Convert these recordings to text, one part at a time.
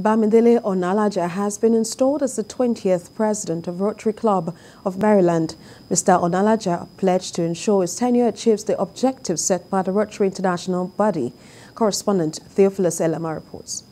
Bamidele Onalaja has been installed as the 20th president of Rotary Club of Maryland. Mr. Onalaja pledged to ensure his tenure achieves the objectives set by the Rotary International body. Correspondent Theophilus Elama reports.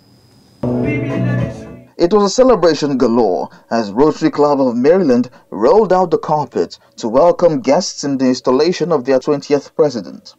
It was a celebration galore as Rotary Club of Maryland rolled out the carpet to welcome guests in the installation of their 20th president.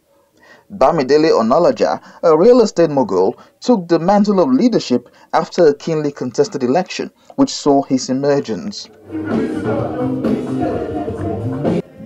Bamidele Onalaja, a real estate mogul, took the mantle of leadership after a keenly contested election, which saw his emergence.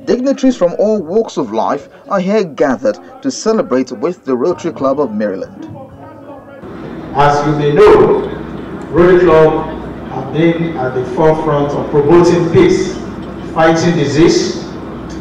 Dignitaries from all walks of life are here gathered to celebrate with the Rotary Club of Maryland. As you may know, Rotary Club have been at the forefront of promoting peace, fighting disease,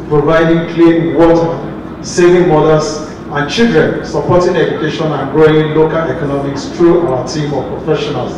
providing clean water, saving mothers and children, supporting education and growing local economics through our team of professionals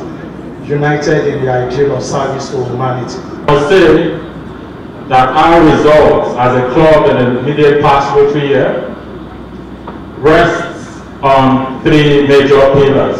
united in the ideal of service to humanity. I say that our results as a club in the immediate past Rotary year rests on three major pillars.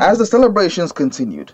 As the celebrations continued,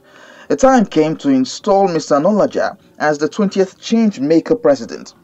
the time came to install Mr. Onalaja as the 20th Change Maker President.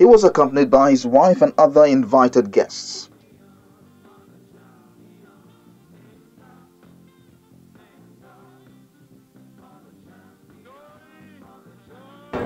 He was accompanied by his wife and other invited guests.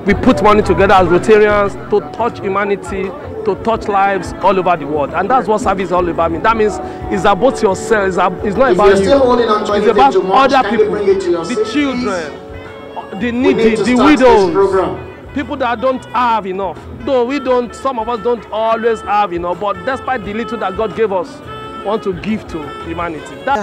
We put money together as Rotarians to touch humanity, to touch lives all over the world. And that's what service is all about. I mean, that means it's about yourself, it's, it's not if about you. It's about other people, the children, the needy, the widows people that don't have enough. Though we don't some of us don't always have enough but despite the little that god gave us want to give to humanity. A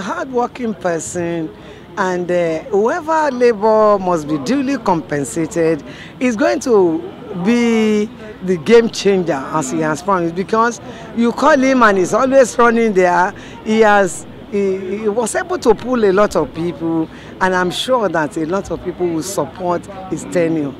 hardworking person and uh, whoever labor must be duly compensated is going to be the game changer as he has promised because you call him and he's always running there. He has he, he was able to pull a lot of people and i'm sure that a lot of people will support his tenure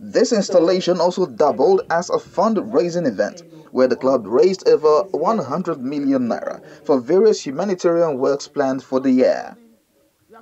this installation also doubled as a fundraising event where the club raised over 100 million naira for various humanitarian works planned for the year.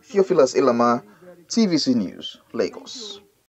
Theophilus Ilama, TVC News, Lagos.